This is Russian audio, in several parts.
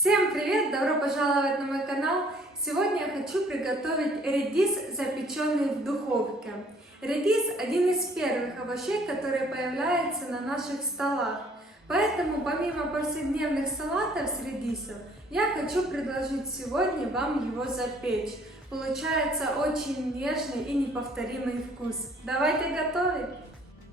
Всем привет! Добро пожаловать на мой канал! Сегодня я хочу приготовить редис, запеченный в духовке. Редис – один из первых овощей, которые появляются на наших столах. Поэтому, помимо повседневных салатов с редисом, я хочу предложить сегодня вам его запечь. Получается очень нежный и неповторимый вкус. Давайте готовить!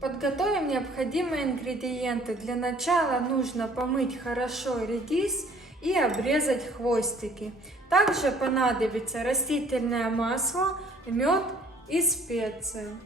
Подготовим необходимые ингредиенты. Для начала нужно помыть хорошо редис и обрезать хвостики. Также понадобится растительное масло, мед и специи.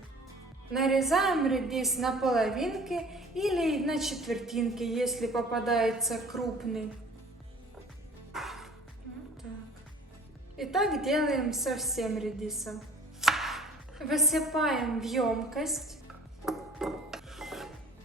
Нарезаем редис на половинки или на четвертинки, если попадается крупный. И так делаем со всем редисом. Высыпаем в емкость.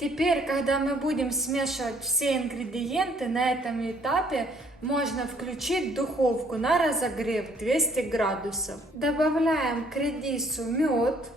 Теперь, когда мы будем смешивать все ингредиенты, на этом этапе можно включить духовку на разогрев 200 градусов. Добавляем к редису мед.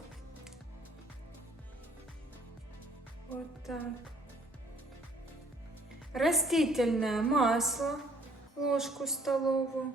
Вот так. Растительное масло, ложку столовую.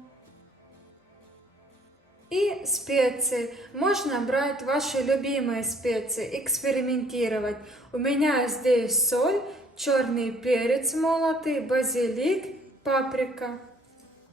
И специи. Можно брать ваши любимые специи, экспериментировать. У меня здесь соль, черный перец молотый, базилик, паприка.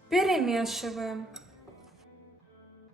Перемешиваем.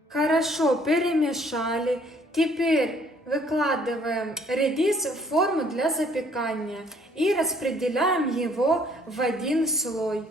Хорошо перемешали. Теперь выкладываем редис в форму для запекания и распределяем его в один слой.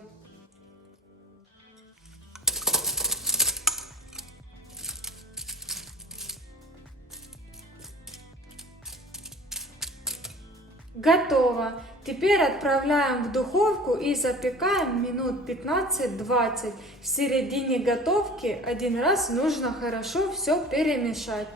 Готово. Теперь отправляем в духовку и запекаем минут 15-20. В середине готовки один раз нужно хорошо все перемешать.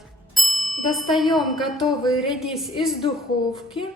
Достаем готовый редис из духовки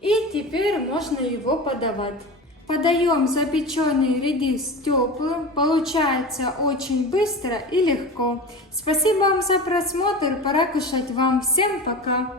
и теперь можно его подавать. Подаем запеченный редис теплым, получается очень быстро и легко. Спасибо вам за просмотр, пора кушать вам. Всем пока!